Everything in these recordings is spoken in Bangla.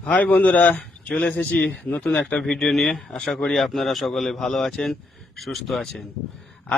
হাই বন্ধুরা চলে এসেছি নতুন একটা ভিডিও নিয়ে। আশা করি আপনারা সকলে ভালো আছেন সুস্থ আছেন।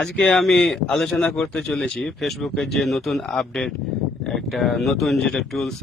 আজকে আমি আলোচনা করতে চলেছি ফেসবুকের যে নতুন আপডেট একটা নতুন যেটা টুলস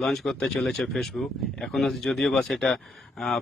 লঞ্চ করতে চলেছে ফেসবুক এখনও যদিও বা সেটা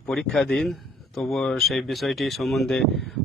পরীক্ষা দিন তবুও সেই বিষয়টি সম্বন্ধে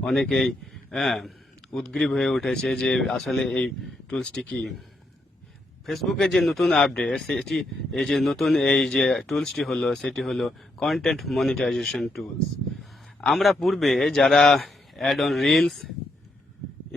অনেকেই হ্যাঁ, উদ্গ্রীব হয়ে উঠেছে যে আসলে এই টুলসটি কি। ফেসবুকের যে নতুন আপডেট সেটি এই যে নতুন এই যে টুলসটি হলো, সেটি হলো কন্টেন্ট মনিটাইজেশন টুলস আমরা পূর্বে যারা ad on reels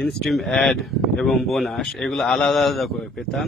instream ad এবং বোনাস এগুলো আলাদা আলাদা করে পেতাম।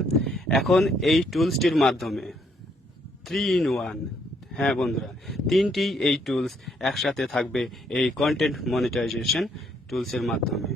এখন এই টুলসটির মাধ্যমে থ্রি ইন ওয়ান হ্যাঁ বন্ধুরা, তিনটি এই টুলস একসাথে থাকবে এই কন্টেন্ট মনিটাইজেশন টুলসের মাধ্যমে।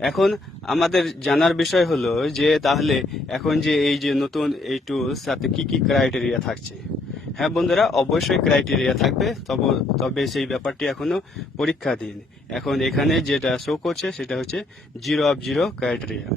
এখন আমাদের জানার বিষয় হলো যে তাহলে এখন যে এই যে নতুন এই টুলস তাতে কি কি ক্রাইটেরিয়া থাকছে? হ্যাঁ বন্ধুরা, অবশ্যই ক্রাইটেরিয়া থাকবে, তবে তবে সেই ব্যাপারটি এখনও পরীক্ষাধীন। এখন এখানে যেটা শো করছে, সেটা হচ্ছে জিরো অফ জিরো ক্রাইটেরিয়া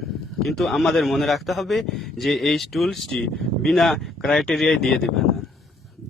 কিন্তু আমাদের মনে রাখতে হবে যে এই টুলসটি বিনা ক্রাইটেরিয়ায় দিয়ে দেবে না।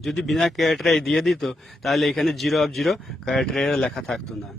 যদি বিনা ক্রাইটেরিয়ায় দিয়ে দিত, তাহলে এখানে জিরো অফ জিরো ক্রাইটেরিয়া লেখা থাকতো না।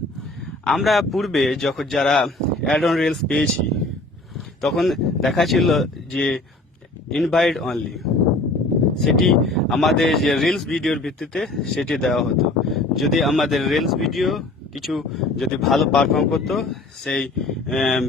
আমরা পূর্বে যখন যারা অ্যাড অন রিলস পেয়েছি, তখন দেখা ছিল যে ইনভাইট অনলি সেটি আমাদের যে রিলস ভিডিওর ভিত্তিতে সেটি দেওয়া হতো। যদি আমাদের রিলস ভিডিও কিছু যদি ভালো পারফর্ম করতো, সেই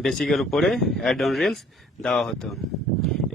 বেসিকের উপরে অ্যাড অন রিলস দেওয়া হতো।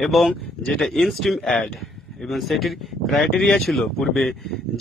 এবং যেটা ইনস্ট্রিম অ্যাড এবং সেটির ক্রাইটেরিয়া ছিল পূর্বে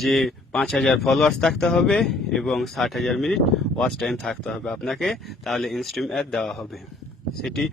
যে পাঁচ হাজার ফলোয়ার্স থাকতে হবে এবং ষাট হাজার মিনিট ওয়াচ টাইম থাকতে হবে আপনাকে, তাহলে ইনস্ট্রিম অ্যাড দেওয়া হবে। সেটি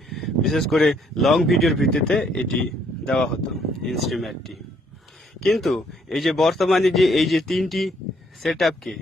বিশেষ করে লং ভিডিওর ভিত্তিতে এটি দেওয়া হতো ইনস্ট্রিম অ্যাডটি কিন্তু এই যে বর্তমানে যে, এই যে তিনটি সেট আপকে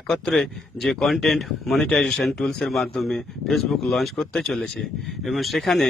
একত্রে যে কন্টেন্ট মনিটাইজেশন টুলসের মাধ্যমে ফেসবুক লঞ্চ করতে চলেছে, এবং সেখানে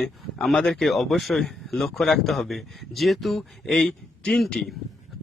আমাদেরকে অবশ্যই লক্ষ্য রাখতে হবে, যেহেতু এই তিনটি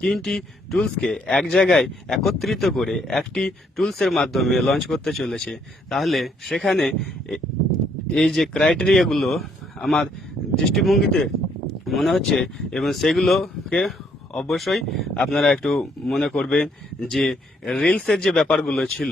তিনটি টুলসকে এক জায়গায় একত্রিত করে একটি টুলসের মাধ্যমে লঞ্চ করতে চলেছে। তাহলে সেখানে এই যে ক্রাইটেরিয়াগুলো আমার দৃষ্টিভঙ্গিতে মনে হচ্ছে এবং সেগুলোকে অবশ্যই আপনারা একটু মনে করবেন যে রিলসের যে ব্যাপারগুলো ছিল,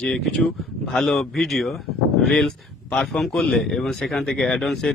যে কিছু ভালো ভিডিও রিলস পারফর্ম করলে এবং সেখান থেকে অ্যাডভান্সের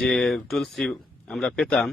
যে টুলসটি আমরা পেতাম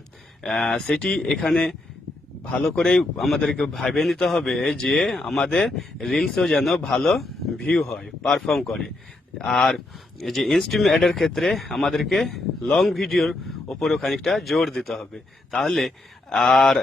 সেটি এখানে ভালো করেই আমাদেরকে ভাবে নিতে হবে যে আমাদের রিলসও যেন ভালো ভিউ হয় পারফর্ম করে। আর যে ইনস্ট্রিম অ্যাডের ক্ষেত্রে আমাদেরকে লং ভিডিওর ওপরেও খানিকটা জোর দিতে হবে। তাহলে আর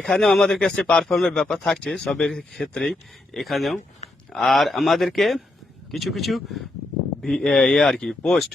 এখানেও আমাদের কাছে পারফর্মের ব্যাপার থাকছে সবের ক্ষেত্রেই এখানেও। আর আমাদেরকে কিছু কিছু ইয়ে আর কি পোস্ট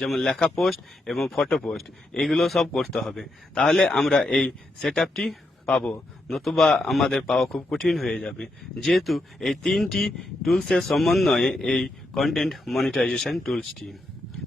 যেমন লেখা পোস্ট এবং ফটো পোস্ট এগুলো সব করতে হবে। তাহলে আমরা এই সেট আপটি পাবো, নতুবা আমাদের পাওয়া খুব কঠিন হয়ে যাবে। যেহেতু এই তিনটি টুলসের সমন্বয়ে এই কন্টেন্ট মনিটাইজেশন টুলসটি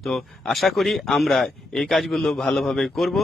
তো আশা করি আমরা এই কাজগুলো ভালোভাবে করব,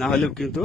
না হলেও কিন্তু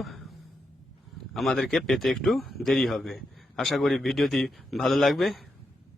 আমাদেরকে পেতে একটু দেরি হবে। আশা করি ভিডিওটি ভালো লাগবে।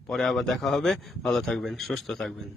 পরে আবার দেখা হবে। ভালো থাকবেন, সুস্থ থাকবেন।